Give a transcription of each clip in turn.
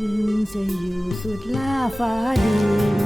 จะอยู่สุดล่าฟ้าดิน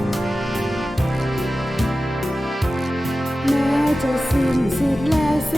แม้จะสิ้นสิทธิ์แลเส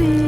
รี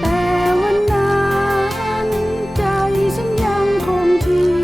แต่วันนั้นใจฉันยังคงที่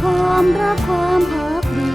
ความรักความพักดี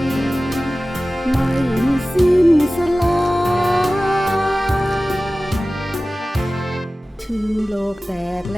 ไม่มีสิ้น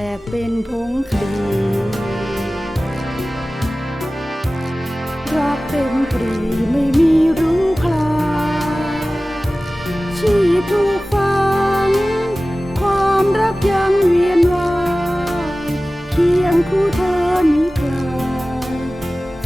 แตกแหลกเป็นผงคลีรักเป็นปรีไม่มีรู้คลายชีพถูกฝัง ความรักยังเวียนวายเคียงคู่เธอมิไกลาย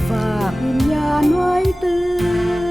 ฝากวิญญาณไว้เตือน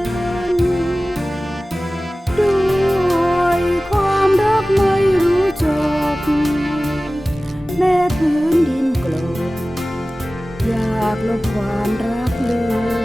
ากลบความรักเล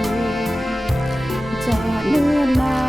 ยจะเนิ่นนา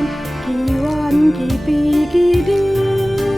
นกี่วันกี่ปีกี่เดื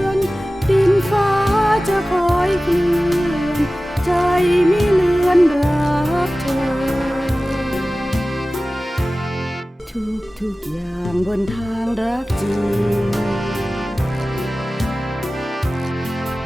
อน ดินฟ้าจะคอยเคลื่อนใจไม่เลือนรักเธอ ทุกทุกอย่างบนทางรักจริง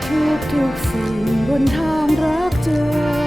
ทุกทุกสิ่งบนทางรักเจอ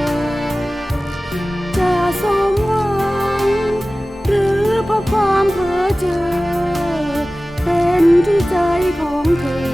ที่ใจของเธอ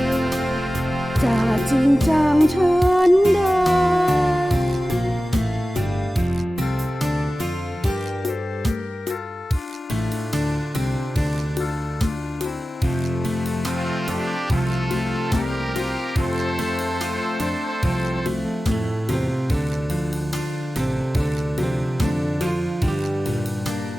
จะจริงจังฉัน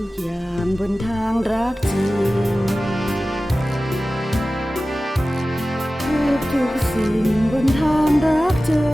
ทุกอย่างบนทางรักจริงทุกทุกสิ่งบนทางรักเจอ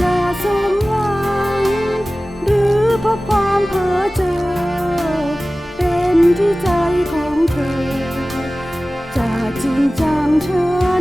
จะสมหวัง หรือเพราะความเพ้อเจอ เป็นที่ใจของเธอจะจริงจังฉั